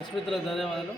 స్మిత్రులకు ధన్యవాదాలు.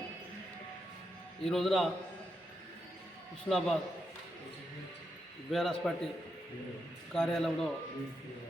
ఈ రోజున హుస్నాబాద్ బీఆర్ఎస్ పార్టీ కార్యాలయంలో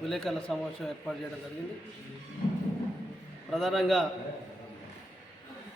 విలేకరుల సమావేశం ఏర్పాటు చేయడం జరిగింది. ప్రధానంగా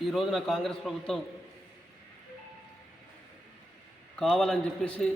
ఈ రోజున కాంగ్రెస్ ప్రభుత్వం కావాలని చెప్పేసి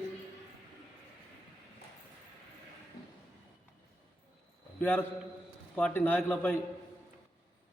బీఆర్ఎస్ పార్టీ నాయకులపై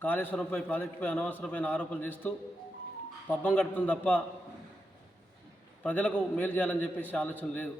కాళేశ్వరంపై ప్రాజెక్టుపై అనవసరమైన ఆరోపణలు చేస్తూ పబ్బం గడుపుతుంది తప్ప ప్రజలకు మేలు చేయాలని చెప్పేసి ఆలోచన లేదు.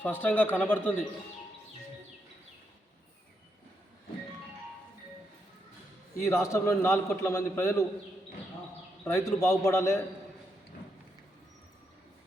స్పష్టంగా కనబడుతుంది ఈ రాష్ట్రంలోని నాలుగు కోట్ల మంది ప్రజలు రైతులు బాగుపడాలి.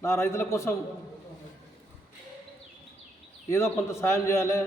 నా రైతుల కోసం ఏదో కొంత సాయం చేయాలి.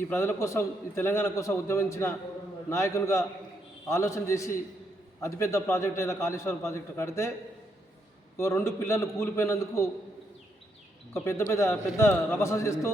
ఈ ప్రజల కోసం ఈ తెలంగాణ కోసం ఉద్యమించిన నాయకునిగా ఆలోచన చేసి అతిపెద్ద ప్రాజెక్ట్ అయిన కాళేశ్వరం ప్రాజెక్టు కడితే ఓ రెండు పిల్లలు కూలిపోయినందుకు ఒక పెద్ద పెద్ద పెద్ద రభస చేస్తూ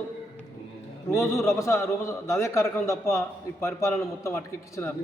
రోజు రభస రభస అదే కార్యక్రమం తప్ప ఈ పరిపాలన మొత్తం అటకెక్కించినారు.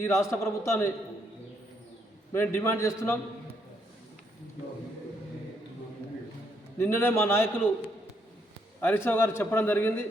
ఈ రాష్ట్ర ప్రభుత్వాన్ని మేము డిమాండ్ చేస్తున్నాం. నిన్ననే మా నాయకులు హరీష్ గారు చెప్పడం జరిగింది.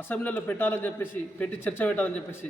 అసెంబ్లీలో పెట్టాలని చెప్పేసి పెట్టి చర్చ పెట్టాలని చెప్పేసి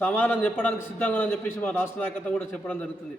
సమాధానం చెప్పడానికి సిద్ధంగా ఉందని చెప్పేసి మా రాష్ట్ర నాయకత్వం కూడా చెప్పడం జరుగుతుంది.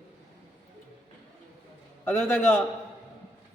అదేవిధంగా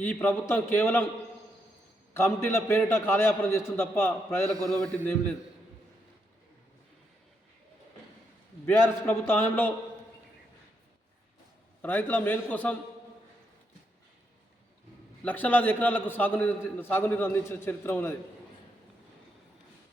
ఈ ప్రభుత్వం కేవలం కమిటీల పేరిట కాలయాపన చేస్తుంది తప్ప ప్రజలకు ఉరవబెట్టింది ఏం లేదు. బీఆర్ఎస్ ప్రభుత్వ హయాంలో రైతుల మేలు కోసం లక్షలాది ఎకరాలకు సాగునీరు సాగునీరు అందించిన చరిత్ర ఉన్నది.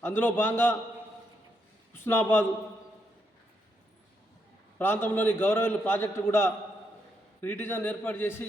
అందులో భాగంగా హుస్నాబాద్ ప్రాంతంలోని గౌరవల్లి ప్రాజెక్టు కూడా రీడిజైన్ ఏర్పాటు చేసి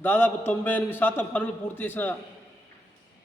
దాదాపు తొంభై ఎనిమిది శాతం పనులు పూర్తి చేసిన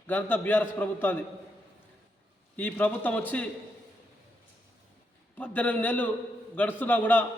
ఘనత బీఆర్ఎస్ ప్రభుత్వాన్ని. ఈ ప్రభుత్వం వచ్చి పద్దెనిమిది నెలలు గడుస్తున్నా కూడా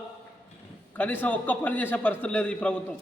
కనీసం ఒక్క పని చేసే పరిస్థితి లేదు ఈ ప్రభుత్వం.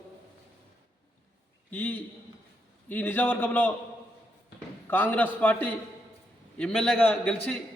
ఈ ఈ నిజవర్గంలో కాంగ్రెస్ పార్టీ ఎమ్మెల్యేగా గెలిచి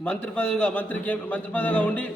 మంత్రి పదవిగా మంత్రికి మంత్రి పదవిగా ఉండి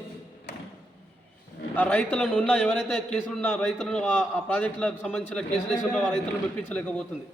ఆ రైతులను ఉన్న ఎవరైతే కేసులు ఉన్న రైతులను ఆ- ప్రాజెక్టులకు సంబంధించిన కేసులు వేసి ఆ రైతులను మెప్పించలేకపోతుంది.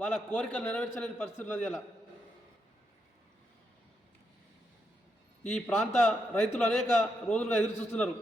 వాళ్ళ కోరికలు నెరవేర్చలేని పరిస్థితి ఉన్నది ఇలా. ఈ ప్రాంత రైతులు అనేక రోజులుగా ఎదురు చూస్తున్నారు.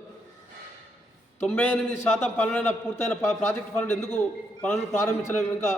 తొంభై ఎనిమిది శాతం పనులైన పూర్తయిన ప్రాజెక్టు పనులు ఎందుకు పనులు ప్రారంభించలేము ఇంకా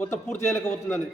మొత్తం పూర్తి చేయలేకపోతుందని.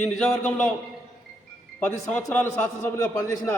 ఈ నిజవర్గంలో పది సంవత్సరాలు శాసనసభ్యులుగా పనిచేసిన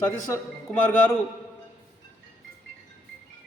సతీష్ కుమార్ గారు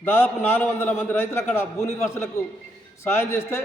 దాదాపు నాలుగు వందల మంది రైతులు అక్కడ భూ నిర్వాసులకు సాయం చేస్తే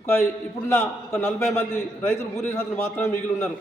ఒక ఇప్పుడున్న ఒక నలభై మంది రైతులు భూ శాతం మాత్రమే మిగిలి ఉన్నారు.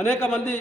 అనేక మంది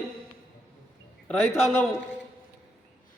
రైతాంగం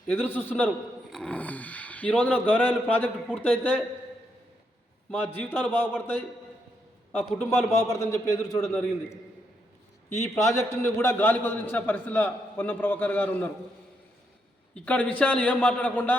ఎదురు చూస్తున్నారు. ఈ రోజున గౌరవ ప్రాజెక్టు పూర్తయితే మా జీవితాలు బాగుపడతాయి మా కుటుంబాలు బాగుపడతాయని చెప్పి ఎదురు చూడడం జరిగింది. ఈ ప్రాజెక్టుని కూడా గాలి కుదిరించిన పరిస్థితిలో పొన్న ప్రభాకర్ గారు ఉన్నారు. ఇక్కడ విషయాలు ఏం మాట్లాడకుండా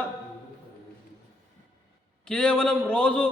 కేవలం రోజు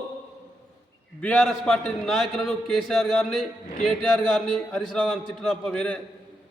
బీఆర్ఎస్ పార్టీ నాయకులను కేసీఆర్ గారిని కేటీఆర్ గారిని హరీష్ రావు గారిని తిట్టడం తప్ప వేరే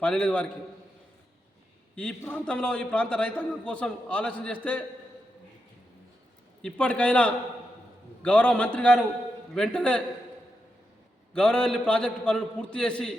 పని లేదు వారికి. ఈ ప్రాంతంలో ఈ ప్రాంత రైతాంగం కోసం ఆలోచన చేస్తే ఇప్పటికైనా గౌరవ మంత్రి గారు వెంటనే గౌరవల్లి ప్రాజెక్టు పనులు పూర్తి చేసి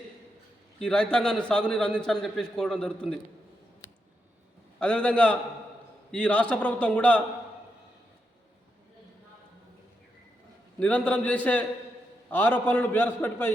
ఈ రైతాంగాన్ని సాగునీరు అందించాలని చెప్పేసి కోరడం జరుగుతుంది. అదేవిధంగా ఈ రాష్ట్ర ప్రభుత్వం కూడా నిరంతరం చేసే ఆరోపణలు బీఆర్ఎస్ పార్టీపై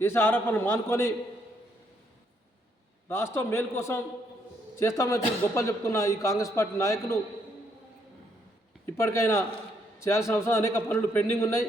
చేసే ఆరోపణలు మానుకొని రాష్ట్రం మేలు కోసం చేస్తామని చెప్పి గొప్పలు చెప్పుకున్న ఈ కాంగ్రెస్ పార్టీ నాయకులు ఇప్పటికైనా చేయాల్సిన అవసరం అనేక పనులు పెండింగ్ ఉన్నాయి.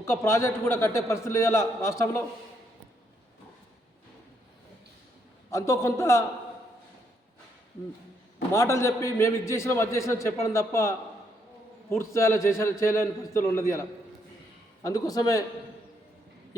ఒక్క ప్రాజెక్టు కూడా కట్టే పరిస్థితి లేదా రాష్ట్రంలో. అంతో కొంత మాటలు చెప్పి మేము ఇది చేసినాం అది చేసినాం చెప్పడం తప్ప పూర్తి స్థాయిలో చేసే చేయలేని పరిస్థితులు ఉన్నది అలా అందుకోసమే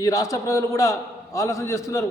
ఈ రాష్ట్ర ప్రజలు కూడా ఆలోచన చేస్తున్నారు.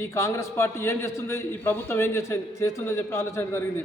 ఈ కాంగ్రెస్ పార్టీ ఏం చేస్తుంది? ఈ ప్రభుత్వం ఏం చేసింది చేస్తుందని చెప్పి ఆలోచన జరిగింది.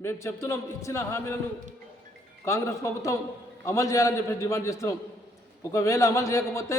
మేము చెప్తున్నాం ఇచ్చిన హామీలను కాంగ్రెస్ ప్రభుత్వం అమలు చేయాలని చెప్పి డిమాండ్ చేస్తున్నాం. ఒకవేళ అమలు చేయకపోతే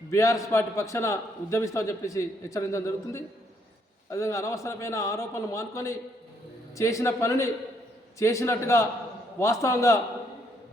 బీఆర్ఎస్ పార్టీ పక్షాన ఉద్యమిస్తామని చెప్పేసి హెచ్చరించడం జరుగుతుంది. అదేవిధంగా అనవసరమైన ఆరోపణలు మానుకొని చేసిన పనిని చేసినట్టుగా వాస్తవంగా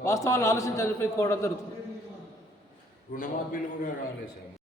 వాస్తవాలను ఆలోచించాలని చెప్పి కోరడం జరుగుతుంది. రుణమాఫీలు కూడా రాలేదు సార్.